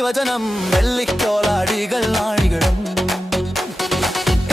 വചനം വെള്ളിക്കോളാടികൾ നാഴികളും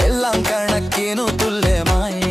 എല്ലാം കണക്കിനു തുല്യമായി.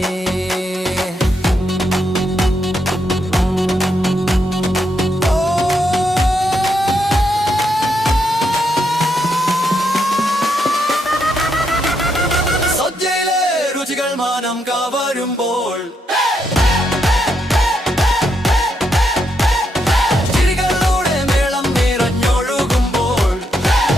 മാനം കവരുമ്പോൾ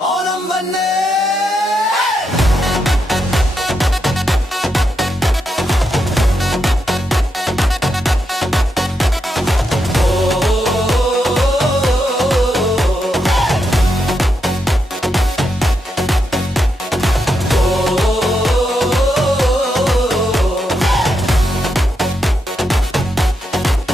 Anam ben ne?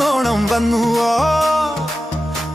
വന്നു വന്നുവോ?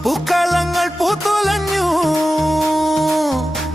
പൂക്കളങ്ങൾ പൂത്തുലഞ്ഞു.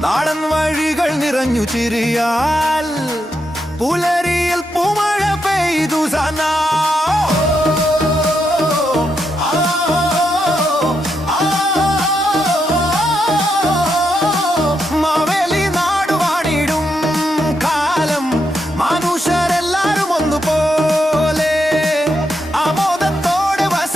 നാടൻ വഴികൾ നിറഞ്ഞു ചിരിയാൽ സനാ